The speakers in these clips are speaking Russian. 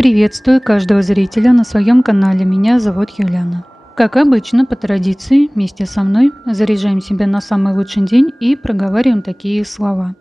Приветствую каждого зрителя на своем канале. Меня зовут Юлиана. Как обычно, по традиции, вместе со мной заряжаем себя на самый лучший день и проговариваем такие слова.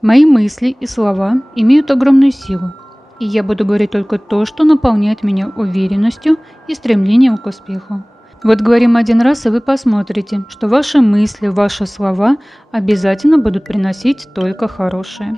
Мои мысли и слова имеют огромную силу, и я буду говорить только то, что наполняет меня уверенностью и стремлением к успеху. Вот говорим один раз, и вы посмотрите, что ваши мысли, ваши слова обязательно будут приносить только хорошее.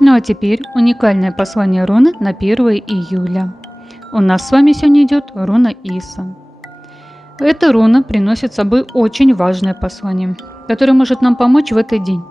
Ну а теперь уникальное послание руны на 1 июля. У нас с вами сегодня идет руна Иса. Эта руна приносит с собой очень важное послание, которое может нам помочь в этот день.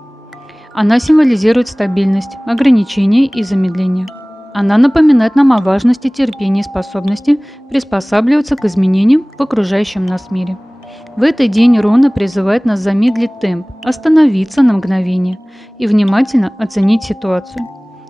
Она символизирует стабильность, ограничение и замедление. Она напоминает нам о важности терпения и способности приспосабливаться к изменениям в окружающем нас мире – в этот день руна призывает нас замедлить темп, остановиться на мгновение и внимательно оценить ситуацию.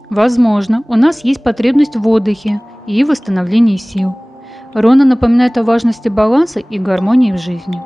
Возможно, у нас есть потребность в отдыхе и восстановлении сил. Руна напоминает о важности баланса и гармонии в жизни.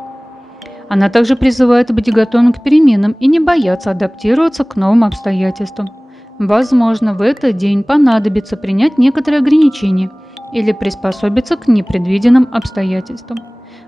Она также призывает быть готовым к переменам и не бояться адаптироваться к новым обстоятельствам. Возможно, в этот день понадобится принять некоторые ограничения или приспособиться к непредвиденным обстоятельствам.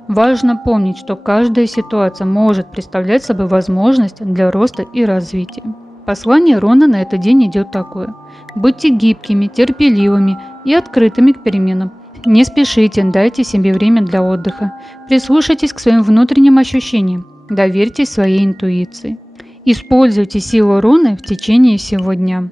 Важно помнить, что каждая ситуация может представлять собой возможность для роста и развития. Послание Рона на этот день идет такое. Будьте гибкими, терпеливыми и открытыми к переменам. Не спешите, дайте себе время для отдыха. Прислушайтесь к своим внутренним ощущениям. Доверьтесь своей интуиции. Используйте силу руны в течение всего дня.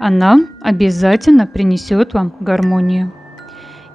Она обязательно принесет вам гармонию.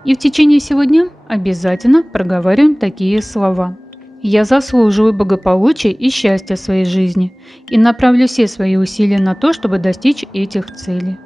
И в течение всего дня обязательно проговариваем такие слова. Я заслуживаю благополучия и счастья своей жизни и направлю все свои усилия на то, чтобы достичь этих целей.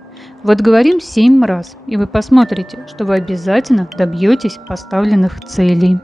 Вот говорим семь раз, и вы посмотрите, что вы обязательно добьетесь поставленных целей.